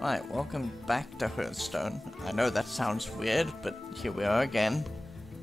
Right, welcome back to Hearthstone. I know that sounds weird, but here we are again.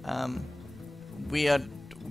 Um, we are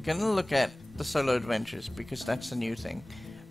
going to look at the solo adventures because that's a new thing.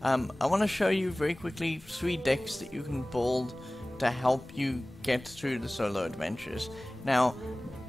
Um, I want to show you very quickly three decks that you can build to help you get through the solo adventures. Now,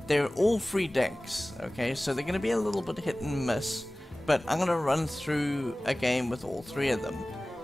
they're all free decks, okay, so they're going to be a little bit hit and miss, but I'm going to run through a game with all three of them.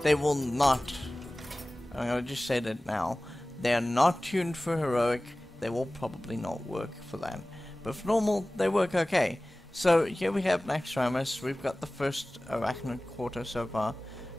They will not, I'm to just say that now, they are not tuned for heroic, they will probably not work for that. But for normal, they work okay. So here we have Naxxramas, we've got the first Arachnid Quarter so far.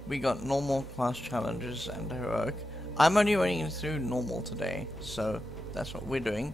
We got normal class challenges and heroic. I'm only running through normal today, so that's what we're doing.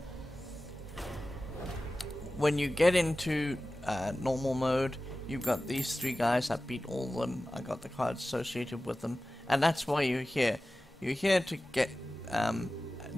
When you get into uh, normal mode, you've got these three guys, I beat all of them, I got the cards associated with them, and that's why you're here. You're here to get um,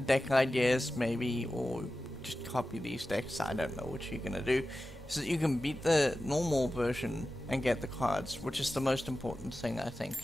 deck ideas maybe or just copy these decks. I don't know what you're gonna do. So you can beat the normal version and get the cards which is the most important thing I think.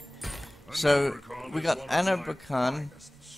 So we got Anub'Rekhan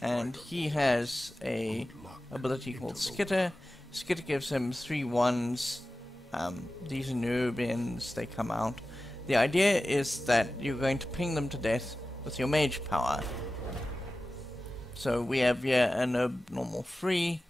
and he has a ability called Skitter. Skitter gives him three ones. Um, these are Nerubians they come out. The idea is that you're going to ping them to death with your mage power so we have yeah an normal free.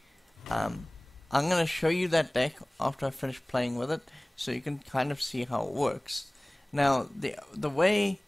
Um, I'm going to show you that deck after I finish playing with it, so you can kind of see how it works. Now, the the way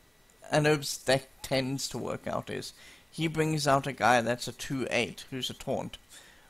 Anub's deck tends to work out is he brings out a guy that's a 2-8, who's a taunt.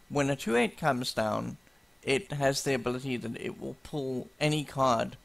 When a 2-8 comes down, it has the ability that it will pull any card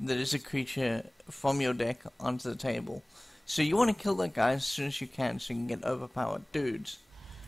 that is a creature from your deck onto the table. So you want to kill that guy as soon as you can so you can get overpowered dudes.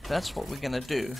That's what we're going to do.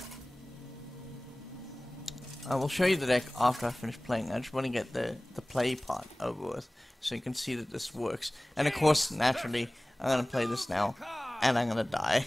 I will show you the deck after I finish playing. I just want to get the, the play part over with so you can see that this works. And of course, naturally, I'm going to play this now and I'm going to die.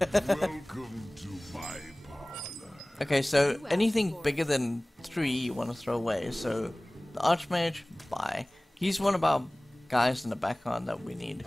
Welcome to my parlor. Okay, so anything bigger than three you want to throw away. So the Archmage, bye. He's one of our guys in the background that we need.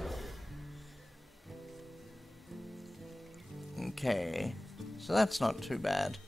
Okay, so that's not too bad.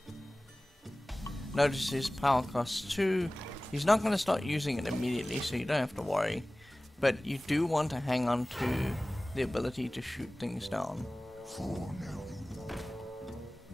Notice his power costs 2. He's not going to start using it immediately, so you don't have to worry. But you do want to hang on to the ability to shoot things down.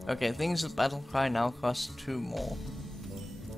Okay, things with Battle Cry now cost 2 more.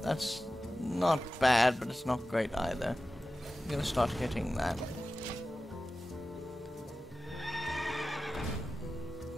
That's not bad, but it's not great either. I'm going to start hitting that.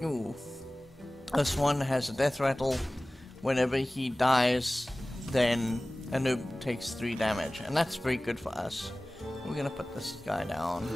Ooh, this one has a death rattle. Whenever he dies, then Anub takes 3 damage. And that's very good for us. We're gonna put this guy down.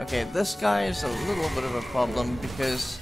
Okay, this guy is a little bit of a problem because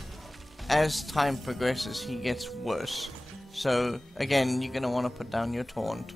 as time progresses, he gets worse. So, again, you're to want to put down your taunt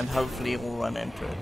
and hopefully it will run into it.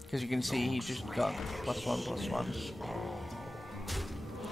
Because you can see he just got plus one, plus one.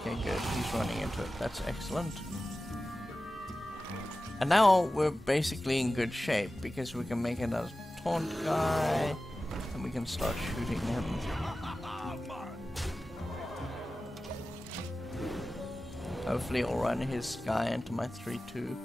Okay, good. He's running into it. That's excellent. And now we're basically in good shape because we can make another taunt guy and we can start shooting him. Hopefully I'll run his guy into my 3-2.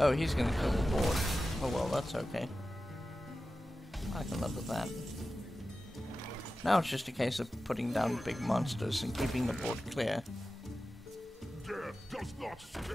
Oh, he's gonna kill the board. Oh well, that's okay. I can live with that. Now it's just a case of putting down big monsters and keeping the board clear.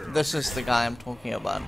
This is the guy I'm talking about.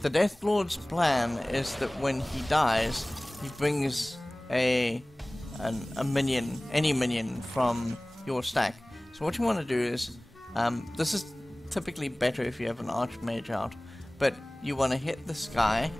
The Death Lord's plan is that when he dies, he brings a an, a minion, any minion from your stack. So what you want to do is, um, this is typically better if you have an Archmage out, but you want to hit this guy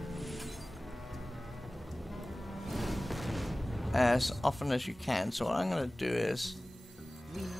as often as you can. So what I'm going to do is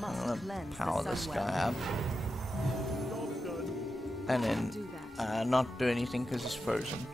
I'm going to power this guy up. And then uh, not do anything because it's frozen.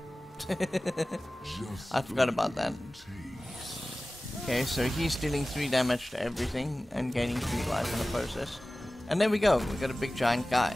I forgot about that. Okay, so he's dealing 3 damage to everything and gaining 3 life in the process. And there we go, we got a big giant guy.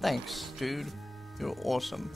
Thanks, dude. You're awesome.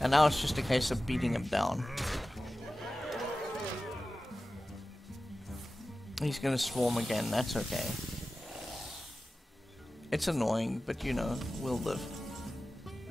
And now it's just a case of beating him down. He's gonna swarm again, that's okay. It's annoying, but you know, we'll live.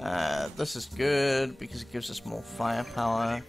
Uh, this is good because it gives us more firepower.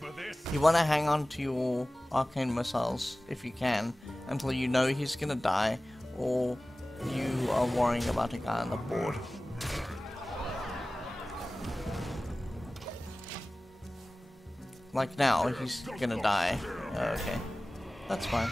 You want to hang on to your arcane missiles if you can until you know he's gonna die or you are worrying about a guy on the board. Like now, he's gonna die. okay. That's fine.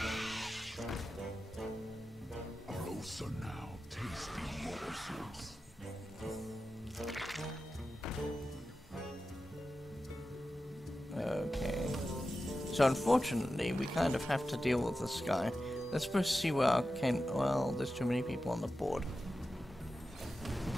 So unfortunately, we kind of have to deal with this guy. Let's first see where Arcane... Well, there's too many people on the board.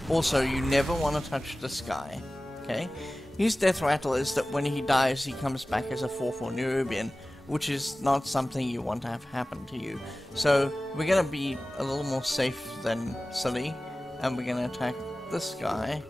Also, you never want to touch this guy. Okay? His death rattle is that when he dies, he comes back as a 4-4 Nerubian, which is not something you want to have happen to you. So, we're going to be a little more safe than silly, and we're going to attack this guy.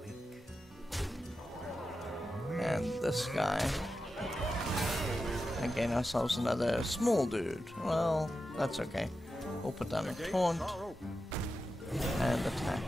And this guy. Gain ourselves another small dude. Well, that's okay. We'll put down a taunt. And attack.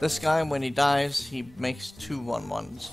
This guy, when he dies, he makes two one ones.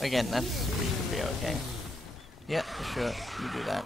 Again, that's reasonably okay. Yeah, sure, you do that.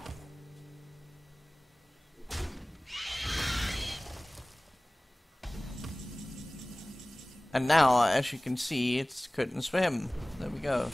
And now, as you can see, it's curtains for him. There we go.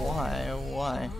Why? Why?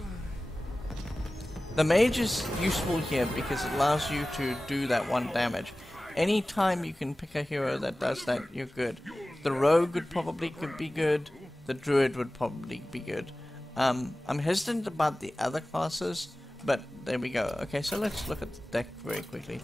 The mage is useful here because it allows you to do that one damage. Anytime you can pick a hero that does that, you're good. The rogue would probably could be good. The druid would probably be good. Um, I'm hesitant about the other classes, but there we go. Okay, so let's look at the deck very quickly.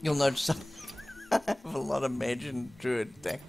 You'll notice I have a lot of mage and druid decks.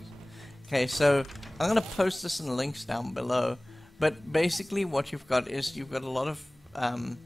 Okay, so I'm going to post this in the links down below. But basically what you've got is you've got a lot of um,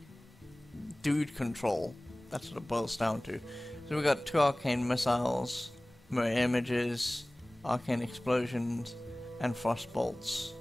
dude control. That's what it boils down to. So we've got two arcane missiles, mirror images, arcane explosions, and frost bolts.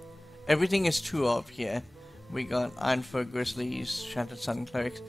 Everything is two of here. We got Iron Ironfur Grizzlies, Shattered Sun Clerics.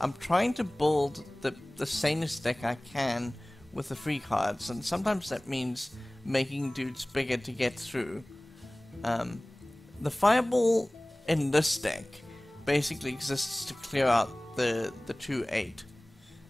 I'm trying to build the, the sanest deck I can with the free cards, and sometimes that means making dudes bigger to get through. Um, the fireball in this deck basically exists to clear out the, the 2-8.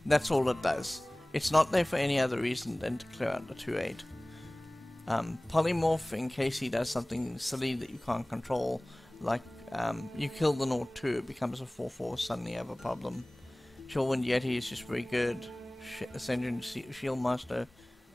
That's all it does. It's not there for any other reason than to clear out the 2-8. Um, polymorph in case he does something silly that you can't control, like um, you kill the Nord 2, it becomes a 4-4, suddenly you have a problem. Chillwind Yeti is just very good. Sh Sen'jin Shieldmasta,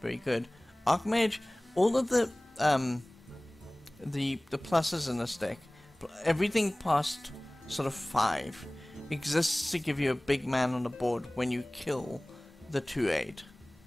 very good. Archmage, all of the um, the the pluses in this deck, everything past sort of five exists to give you a big man on the board when you kill the 2-8.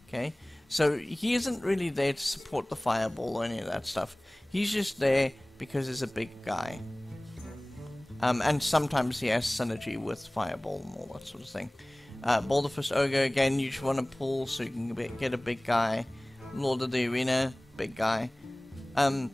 Okay? So he isn't really there to support the fireball or any of that stuff. He's just there because he's a big guy. Um, and sometimes he has synergy with fireball and all that sort of thing. Uh, Boulderfist Ogre, again, you just want to pull so you can get a big guy. Lord of the Arena, big guy. Um,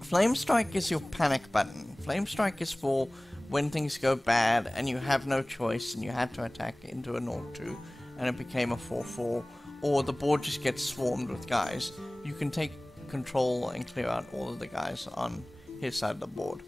Flamestrike is your panic button. Flamestrike is for when things go bad and you have no choice and you had to attack into a Nord 2 and it became a 4-4 or the board just gets swarmed with guys. You can take control and clear out all of the guys on his side of the board.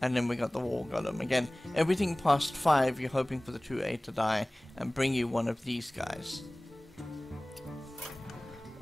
And then we got the War Golem. Again, everything past 5 you're hoping for the 2-8 to die and bring you one of these guys.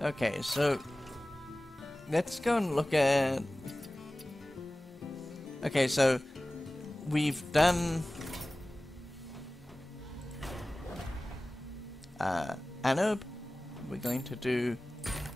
Okay, so let's go and look at Okay, so we've done uh, Anub. We're going to do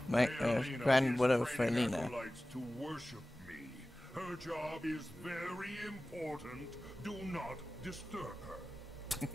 my, uh, Grand Widow Faerlina. To worship me. Her job is very important. Do not disturb her.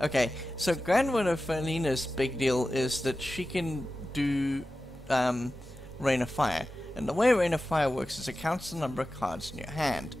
okay, so Grand Widow Faerlina's big deal is that she can do um, Rain of Fire. And the way Rain of Fire works is it counts the number of cards in your hand.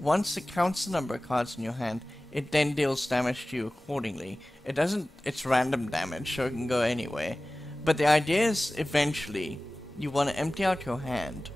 Once it counts the number of cards in your hand, it then deals damage to you accordingly. It doesn't. It's random damage, so it can go anywhere. But the idea is eventually you want to empty out your hand,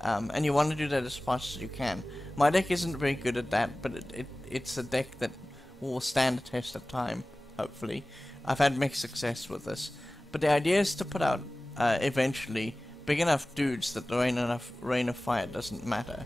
um, and you want to do that as fast as you can. My deck isn't very good at that, but it, it it's a deck that will stand the test of time. Hopefully, I've had mixed success with this. But the idea is to put out uh, eventually big enough dudes that the rain enough rain of fire doesn't matter.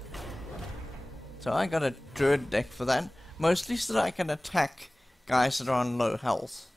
So I got a druid deck for that, mostly so that I can attack guys that are on low health.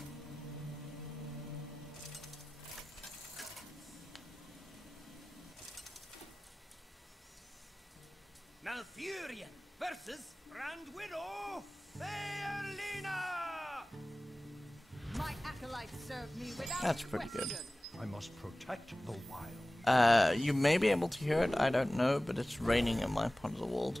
Pretty good. I must protect the wild. Uh, you may be able to hear it, I don't know, but it's raining in my part of the world.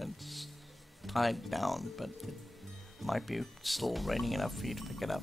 It's tied down, but it might be still raining enough for you to pick it up.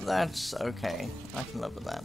That's okay. I can live with that.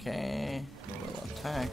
Okay, we'll attack.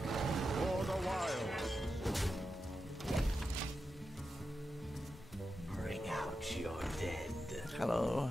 Hello.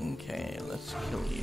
Okay, let's kill you.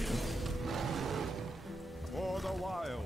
For the wild.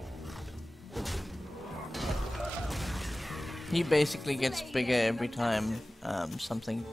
He basically gets bigger every time um, something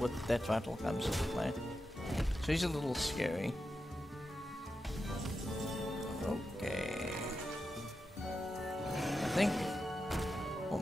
with Death Rattle comes into play. So he's a little scary.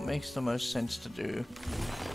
Makes the most sense to do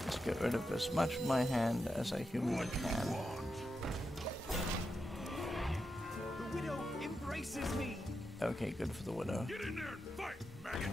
is get rid of as much of my hand as I humanly can. The widow embraces me. Okay, good for the widow. Get in there and fight, maggot.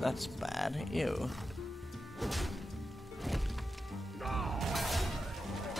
That's bad. Ew.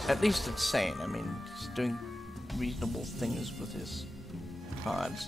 At least it's sane. I mean, he's doing reasonable things with his cards.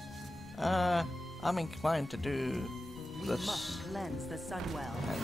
Uh, I'm inclined to do We this cleanse the Sunwell. and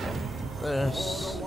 this.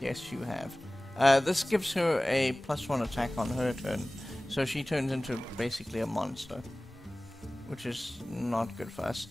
Yes, you have. Uh, this gives her a plus one attack on her turn, so she turns into basically a monster, which is not good for us.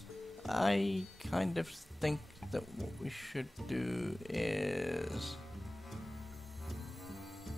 I kind of think that what we should do is.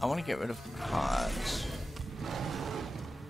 I want to get rid of cards.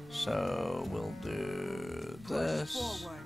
So we'll do this forward.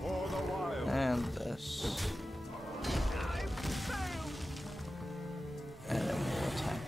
For the wild. and this. And then we'll attack.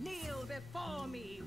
Kneel before me,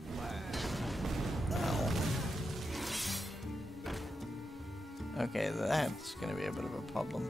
Okay, that's gonna be a bit of a problem.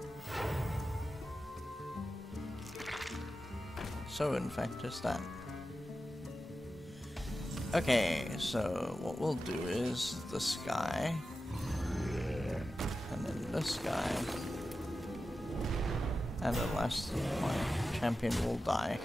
So, in fact, is that. Okay, so what we'll do is this guy, and then this guy, and at last my champion will die.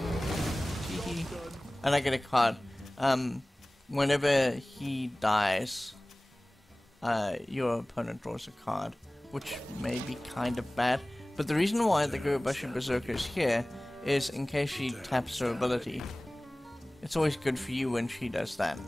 And I get a card. Um, whenever he dies, uh, your opponent draws a card, which may be kind of bad. But the reason why the Gurubashi Berserker is here is in case she taps her ability. It's always good for you when she does that.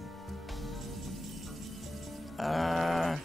Uh,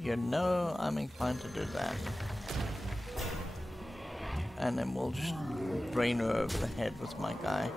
you know, I'm inclined to do that. And then we'll just brain her over the head with my guy.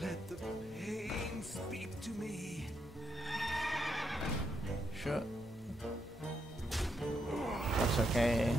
Let the pain speak to me. Sure. That's okay.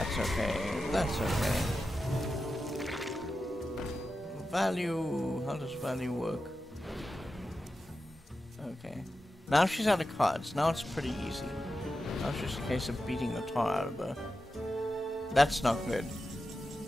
That's okay. That's okay. Value. How does value work? Okay. Now she's out of cards. Now it's pretty easy. Now it's just a case of beating the tar out of her. That's not good.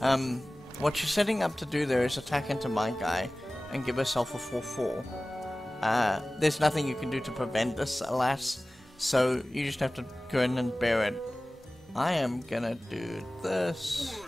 Um, what you're setting up to do there is attack into my guy and give herself a 4-4. Uh, there's nothing you can do to prevent this, alas. So you just have to go in and bear it. I am gonna do this,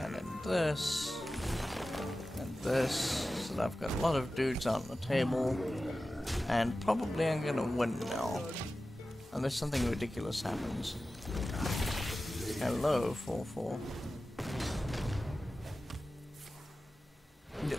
and then this, and this. So that I've got a lot of dudes on the table, and probably I'm gonna win now. Unless something ridiculous happens. Hello, 4-4.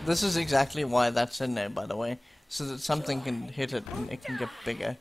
This is exactly why that's in there, by the way. So that something can hit it and it can get bigger.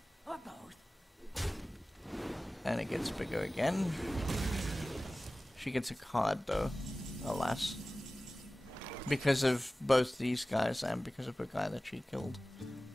And it gets bigger again. She gets a card though, alas. Because of both these guys and because of the guy that she killed.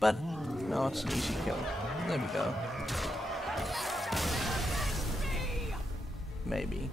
But, no, it's an easy kill. There we go. Maybe.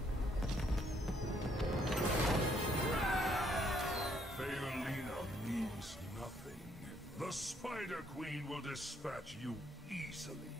The Spider Queen will dispatch you easily.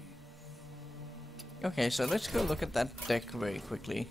Okay, so let's go look at that deck very quickly.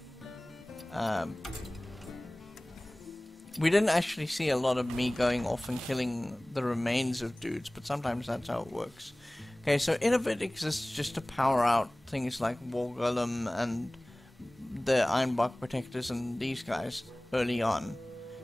Um, we didn't actually see a lot of me going off and killing the remains of dudes, but sometimes that's how it works. Okay, so Innervate exists just to power out things like War Golem and the Ironbark Protectors and these guys early on.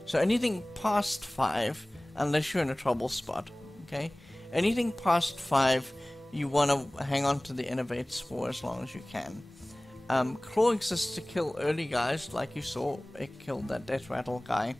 So anything past 5, unless you're in a trouble spot, okay? Anything past 5, you want to hang on to the Innervates for as long as you can. Um, Claw exists to kill early guys, like you saw, it killed that Death Rattle guy.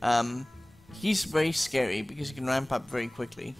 Um, he's very scary because he can ramp up very quickly.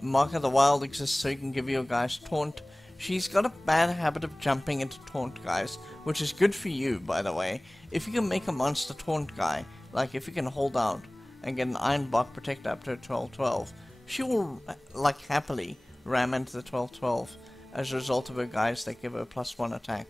Mark of the Wild exists so you can give your guys taunt. She's got a bad habit of jumping into taunt guys, which is good for you, by the way. If you can make a monster taunt guy, like if you can hold out and get an Ironbark Protector up to a 12-12, she will, like, happily ram into the 12-12 as a result of her guys that give her plus one attack.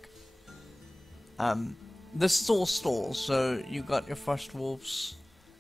Um, this is all stalls, so you've got your Frost Wolves,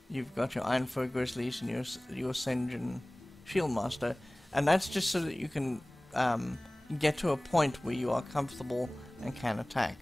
you've got your Ironfur Grizzlies, and your, your Sen'jin Shieldmasta, and that's just so that you can um, get to a point where you are comfortable and can attack.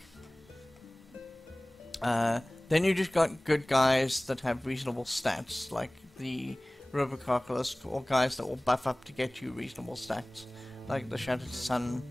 Uh, then you just got good guys that have reasonable stats, like the River Crocolisk, or guys that will buff up to get you reasonable stats, like the Shattered Sun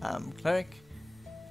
um, Cleric.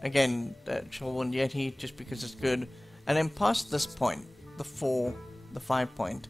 Again, the Chillwind Yeti, just because it's good. And then past this point, the 4, the 5 point,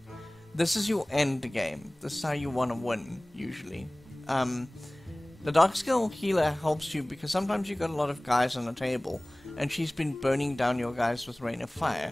this is your end game. This is how you want to win, usually. Um, the Darkscale healer helps you because sometimes you've got a lot of guys on the table, and she's been burning down your guys with Rain of Fire,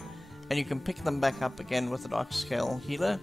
and you can pick them back up again with the Dark Darkscale healer.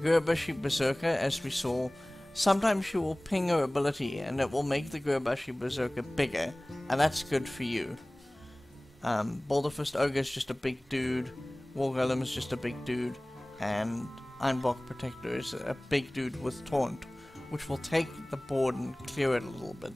Gurubashi Berserker, as we saw, sometimes she will ping her ability, and it will make the Gurubashi Berserker bigger, and that's good for you. Um, Boulderfist Ogre is just a big dude, War Golem is just a big dude, and Ironbark Protector is a big dude with Taunt, which will take the board and clear it a little bit.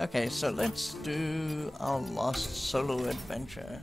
Okay, so let's do our last solo adventure.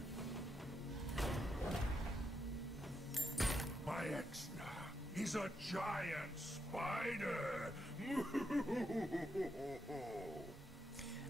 Is a giant spider.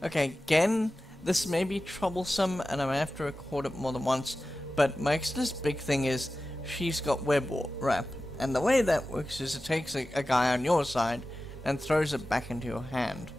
Okay, again, this may be troublesome and I may have to record it more than once, but Maexxna's big thing is she's got web wrap. And the way that works is it takes a, a guy on your side and throws it back into your hand.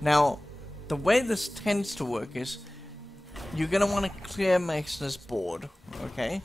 Now, the way this tends to work is you're going to want to clear my board, okay?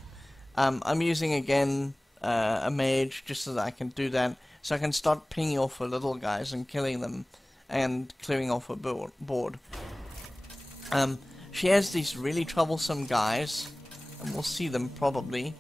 Um, I'm using again uh, a mage just so that I can do that, so I can start pinging off the little guys and killing them and clearing off a board. board. Um, she has these really troublesome guys, and we'll see them probably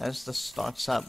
as this starts up.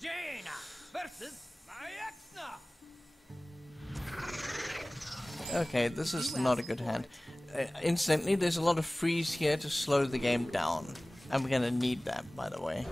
Jaina versus. Okay, this is not a good hand. Uh, incidentally, there's a lot of freeze here to slow the game down, and we're gonna need that, by the way.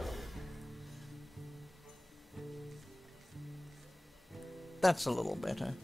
That's a little better.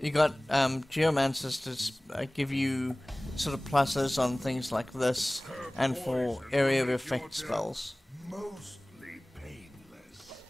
You got um, Geomancers to uh, give you sort of pluses on things like this, and for area of effect spells. Mostly painless.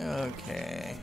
Okay.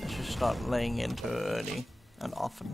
Let's just start laying into early and often.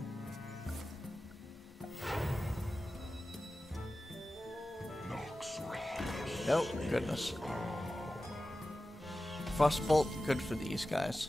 Oh, goodness. Frostbolt, good for these guys.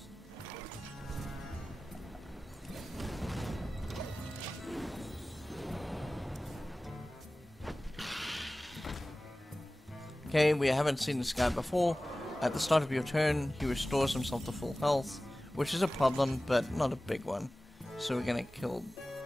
Okay, we haven't seen this guy before. At the start of your turn, he restores himself to full health, which is a problem, but not a big one. So we're gonna kill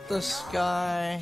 this guy.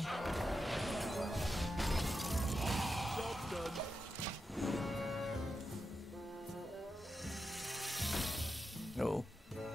Oh,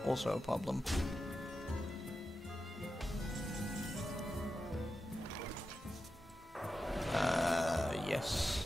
also a problem. Uh, yes.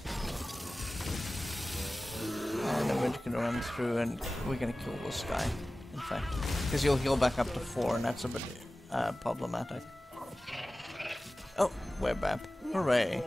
And then we're just gonna run through and we're gonna kill this guy, in fact. Because you'll heal back up to 4 and that's a bit uh, problematic. Oh, web wrap. Hooray.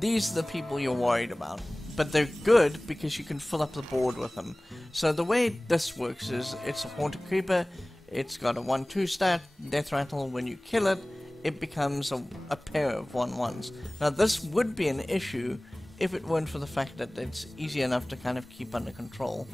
These are the people you're worried about. But they're good because you can fill up the board with them. So the way this works is it's a Haunted Creeper, it's got a 1-2 stat, Death Rattle, when you kill it, it becomes a, a pair of 1-1s. Now this would be an issue if it weren't for the fact that it's easy enough to kind of keep under control.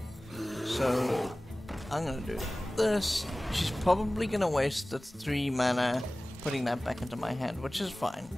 So I'm gonna do this. She's probably gonna waste the 3 mana putting that back into my hand, which is fine.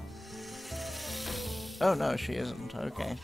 Oh no, she isn't. Okay.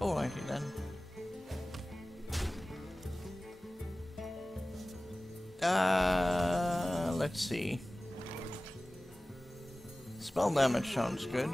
Alrighty then. Uh, let's see. Spell damage sounds good.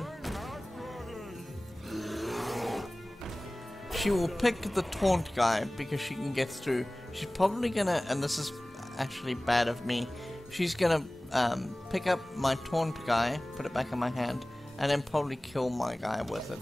She will pick the taunt guy because she can get through. She's probably gonna, and this is actually bad of me, she's gonna um, pick up my taunt guy, put it back in my hand, and then probably kill my guy with it.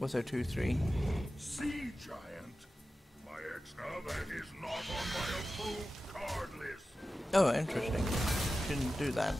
With her 2-3. Sea Giant. My ex now that is not on my approved card list. Oh, interesting. Didn't do that.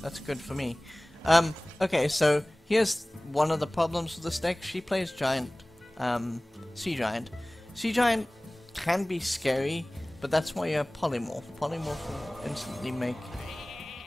That's good for me. Um, okay, so here's one of the problems with this deck. She plays Giant, um, Sea Giant. Sea Giant can be scary, but that's why you have Polymorph. Polymorph will instantly make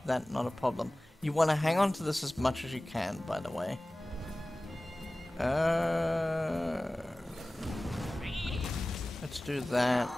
that not a problem. You want to hang on to this as much as you can, by the way. Uh, let's do that.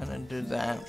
And then do that.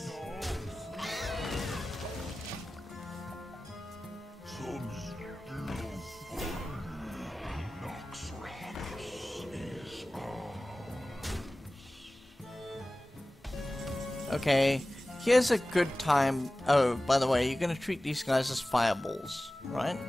Okay, here's a good time. Oh, by the way, you're gonna treat these guys as fireballs, right?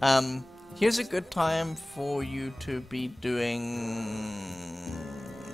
Um, here's a good time for you to be doing.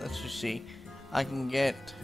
Let's just see. I can get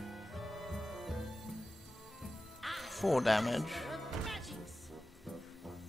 four damage,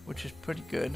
which is pretty good.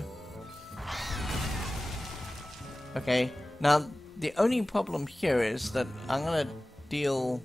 Okay, now the only problem here is that I'm gonna deal.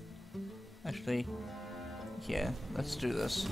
Actually, here, let's do this.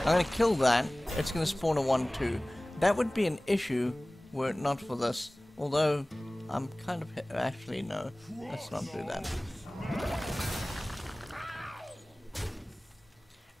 I'm gonna kill that. It's gonna spawn a 1-2. That would be an issue were it not for this. Although, I'm kind of... Actually, no. Let's not do that.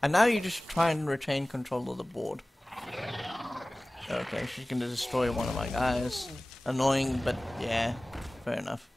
And now you just try and retain control of the board. Okay, she's gonna destroy one of my guys. Annoying, but yeah, fair enough.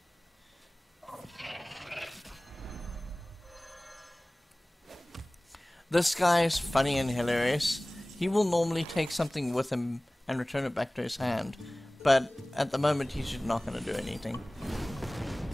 This guy is funny and hilarious. He will normally take something with him and return it back to his hand, but at the moment he's just not going to do anything.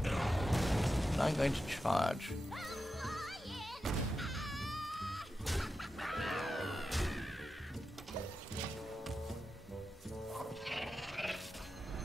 And I'm going to charge.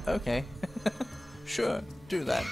Okay. sure, do that.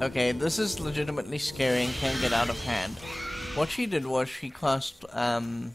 Okay, this is legitimately scary and can get out of hand. What she did was she cast um,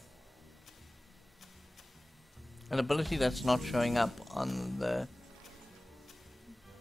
an ability that's not showing up on the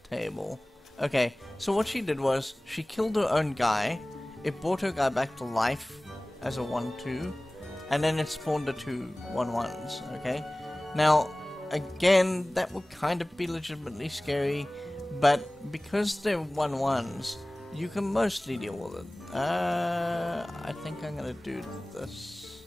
table. Okay, so what she did was she killed her own guy. It brought her guy back to life as a 1-2, and then it spawned the two 1-1s, okay? Now, again, that would kind of be legitimately scary, but because they're 1-1s, you can mostly deal with it. Uh, I think I'm gonna do this.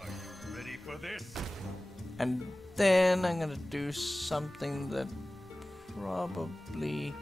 Are you ready for this? And then I'm gonna do something that probably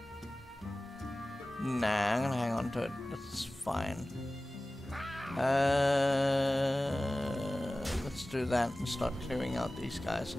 Nah, I'm gonna hang on to it. That's fine. Uh, let's do that and start clearing out these guys.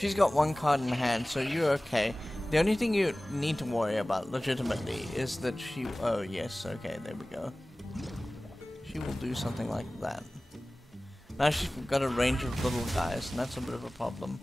She's got one card in hand, so you're okay. The only thing you need to worry about, legitimately, is that she... Oh, yes, okay, there we go. She will do something like that. Now she's got a range of little guys, and that's a bit of a problem.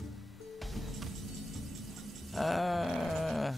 Uh...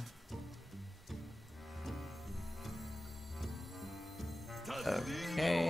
Okay.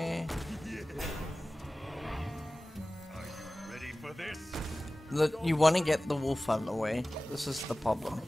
You want to get the wolf out of the way. This is the problem.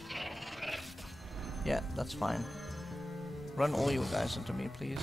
Yeah, that's fine. Run all your guys into me, please.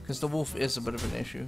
Because the wolf is a bit of an issue.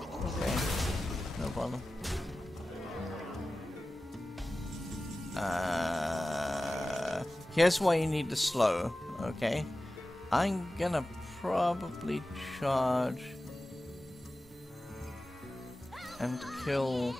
Okay, no problem. Uh, here's why you need to slow, okay? I'm gonna probably charge and kill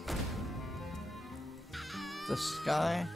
this guy.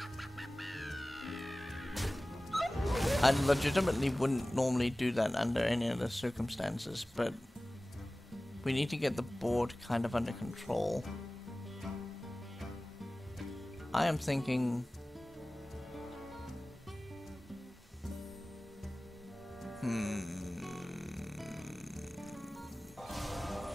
I legitimately wouldn't normally do that under any other circumstances, but we need to get the board kind of under control. I am thinking... Hmm...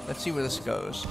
Let's see where this goes.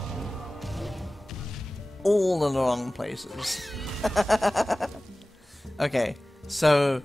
All in the wrong places. okay, so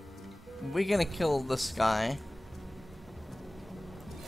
we're gonna kill this guy.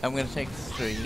I'm gonna take three.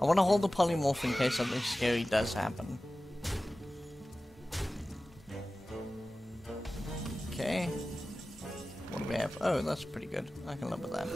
I want to hold the polymorph in case something scary does happen. Okay. What do we have? Oh, that's pretty good. I can live with that.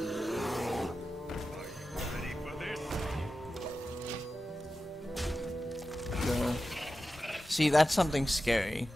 See, that's something scary.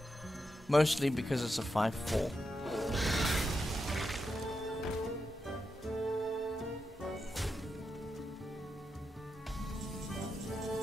Mostly because it's a 5-4.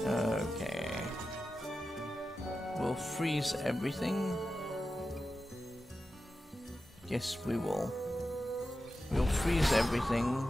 Okay. We'll freeze everything. Yes, we will. We'll freeze everything.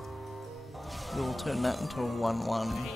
We'll turn that into a 1-1.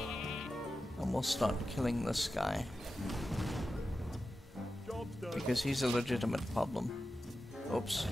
And we'll start killing this guy. Because he's a legitimate problem. Oops.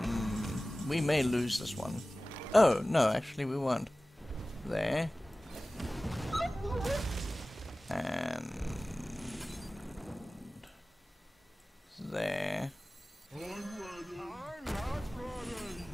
Hmm, we may lose this one. Oh, no, actually we won't. There. And... There.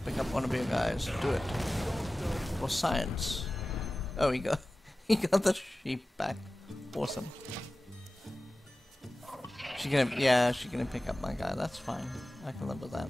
Pick up one of your guys. Do it. For science. Oh, he got he got the sheep back. Awesome. She gonna yeah, she gonna pick up my guy. That's fine. I can live with that.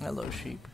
Hello, sheep.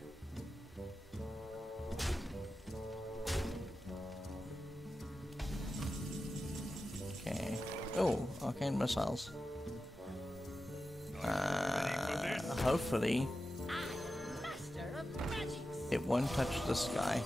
Okay. Oh, arcane missiles. Uh, hopefully magics. it won't touch the guy.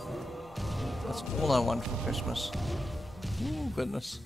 That's all I want for Christmas. Ooh, goodness.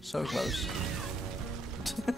So close.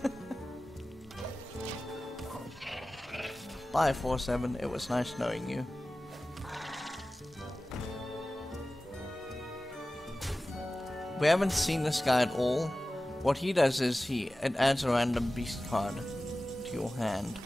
Bye, 4-7. It was nice knowing you. We haven't seen this guy at all. What he does is he adds a random beast card to your hand.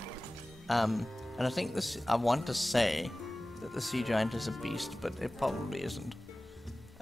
Um, and I think this, I want to say that the sea giant is a beast, but it probably isn't.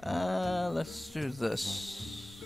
Uh, let's do this.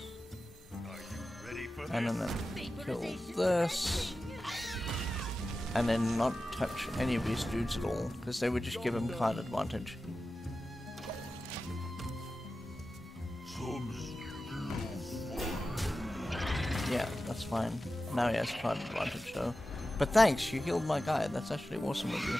And then, kill this. And then not touch any of these dudes at all, because they would just give him card advantage. Yeah, that's fine. Now he has card advantage though. But thanks, you healed my guy. That's actually awesome of you.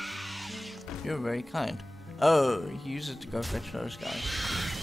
You're very kind. Oh, he used it to go fetch those guys.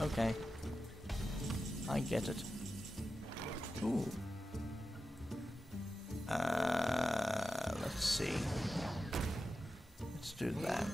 Okay. I get it. Ooh. Uh, let's see. Let's do that.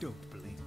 Don't blink.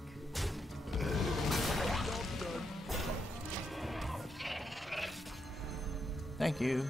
Thank you.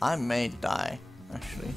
I may die, actually.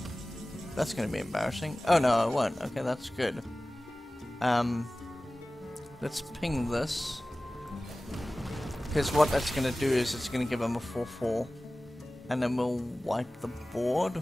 That's gonna be embarrassing. Oh no, I won't. Okay, that's good. Um, let's ping this. Because what that's gonna do is it's gonna give him a 4-4. And then we'll wipe the board.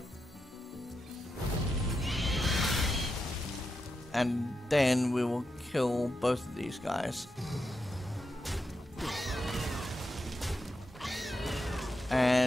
And then we will kill both of these guys.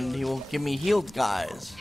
And he will give me healed guys.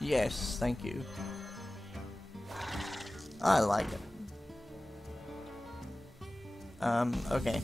Yes, thank you. I like it. Um, okay.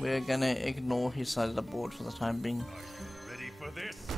We're gonna ignore his side of the board for the time being. Ready for this?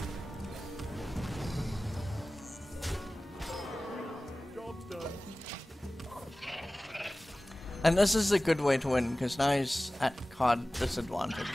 And this is a good way to win, because now he's at card disadvantage.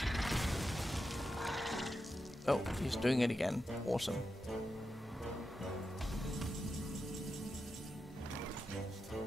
Oh, he's doing it again. Awesome.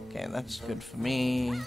Okay, that's good for me.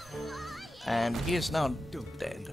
And he is now dead.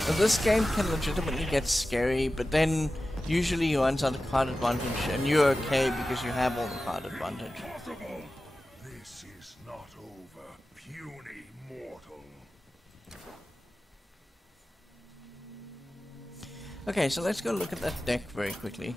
So this game can legitimately get scary, but then usually you runs out card advantage, and you're okay because you have all the card advantage. Possible. This is not over, puny mortal. Okay, so let's go look at that deck very quickly.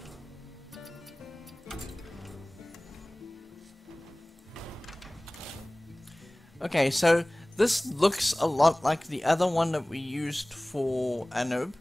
Okay, so this looks a lot like the other one that we used for Anub,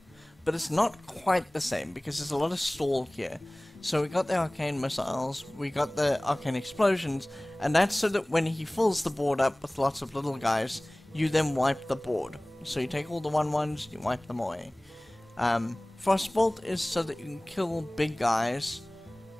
but it's not quite the same because there's a lot of stall here. So we got the arcane missiles, we got the arcane explosions, and that's so that when he fills the board up with lots of little guys, you then wipe the board. So you take all the one ones, you wipe them away. Um, Frostbolt is so that you can kill big guys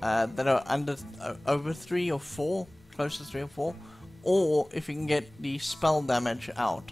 uh, that are under uh, over three or four, close to three or four, or if you can get the spell damage out,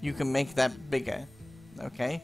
you can make that bigger. Okay,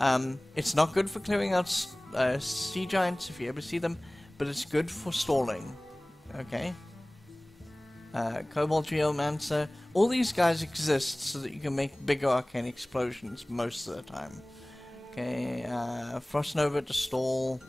um, it's not good for clearing out uh, sea giants if you ever see them, but it's good for stalling. Okay. Uh, Kobold Geomancer, all these guys exist so that you can make bigger arcane explosions most of the time. Okay, uh, Frost Nova to stall,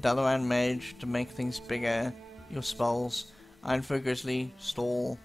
Dalaran Mage to make things bigger, your spells, Ironfur Grizzly, stall,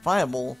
Fireball.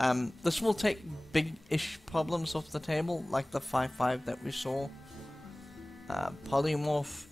Um, this will take big-ish problems off the table, like the 5-5 that we saw. Uh, Polymorph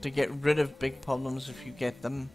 to get rid of big problems if you get them.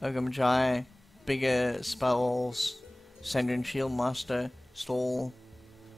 Ogre bigger spells, Sen'jin Shieldmasta, stall,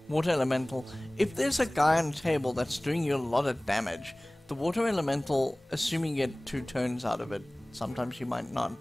Water Elemental. If there's a guy on the table that's doing you a lot of damage, the Water Elemental, assuming you get two turns out of it, sometimes you might not,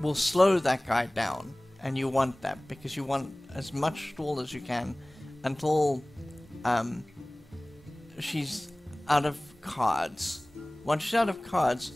will slow that guy down. And you want that because you want as much stall as you can until um, she's out of cards. Once she's out of cards,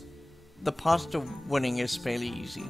the path to winning is fairly easy.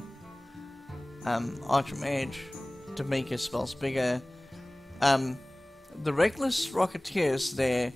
Um, Archmage to make his spells bigger. Um, the Reckless Rocketeer is there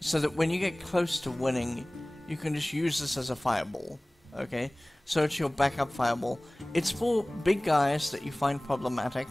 so that when you get close to winning, you can just use this as a fireball. Okay? So it's your backup fireball. It's for big guys that you find problematic.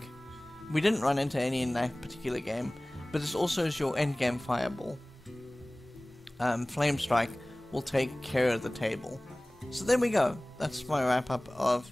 We didn't run into any in that particular game, but this also is your endgame fireball. Um, Flamestrike will take care of the table. So there we go. That's my wrap up of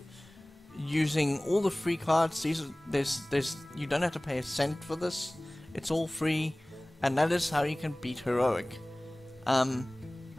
using all the free cards. These are there's there's you don't have to pay a cent for this. It's all free, and that is how you can beat heroic. Um,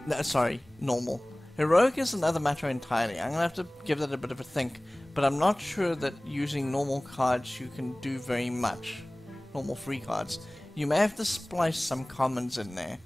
no, sorry, normal. Heroic is another matter entirely. I'm gonna have to give that a bit of a think, but I'm not sure that using normal cards you can do very much. Normal free cards. You may have to splice some commons in there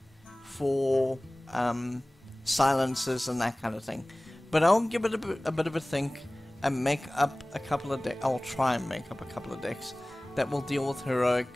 for um, silences and that kind of thing. But I'll give it a a bit of a think and make up a couple of decks. I'll try and make up a couple of decks that will deal with heroic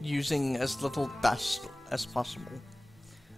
using as little dust as possible.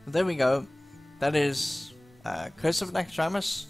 There we go. That is uh, Curse of Naxxramas.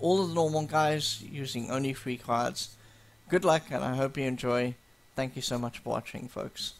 All of the normal guys using only free cards. Good luck, and I hope you enjoy. Thank you so much for watching, folks.